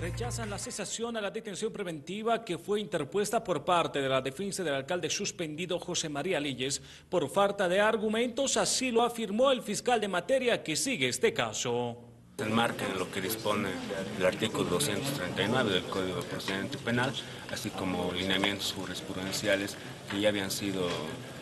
Rechazan la cesación a la detención preventiva que fue interpuesta por parte de la defensa del alcalde suspendido José María Lilles por falta de argumentos, así lo afirmó el fiscal de materia que sigue este caso. Enmarca en lo que dispone el artículo 239 del Código de Procedimiento Penal, así como lineamientos jurisprudenciales que ya habían sido,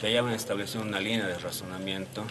que ya habían establecido una línea de razonamiento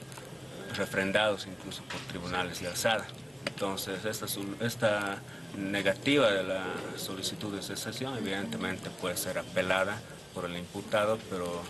refrendados incluso por tribunales de alzada. Entonces, esta, esta negativa de la solicitud de cesación evidentemente puede ser apelada por el imputado, pero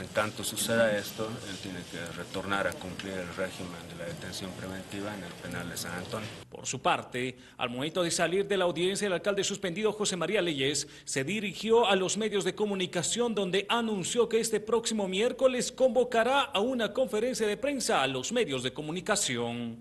en tanto suceda esto, él tiene que retornar a cumplir el régimen de la detención preventiva en el penal de San Antonio. Por su parte, al momento de salir de la audiencia, el alcalde suspendido José María Leyes se dirigió a los medios de comunicación donde anunció que este próximo miércoles convocará a una conferencia de prensa a los medios de comunicación.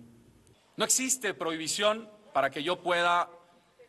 No existe prohibición para que yo pueda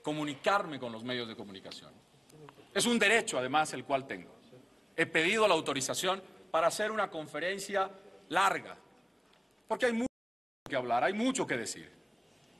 comunicarme con los medios de comunicación. Es un derecho, además, el cual tengo he pedido la autorización para hacer una conferencia larga, porque hay mucho que hablar, hay mucho que decir.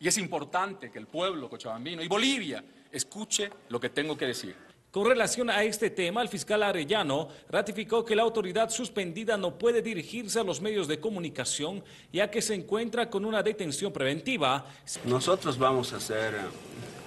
Y es importante que el pueblo cochabambino y Bolivia escuche lo que tengo que decir. Con relación a este tema, el fiscal Arellano ratificó que la autoridad suspendida no puede dirigirse a los medios de comunicación ya que se encuentra con una detención preventiva. Nosotros vamos a ser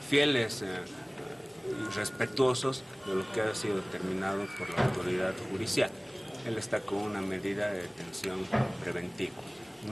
fieles eh, respetuosos de lo que ha sido determinado por la autoridad judicial. Él está con una medida de detención preventiva,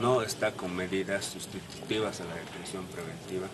no está con medidas sustitutivas a la detención preventiva,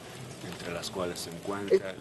entre las cuales se encuentra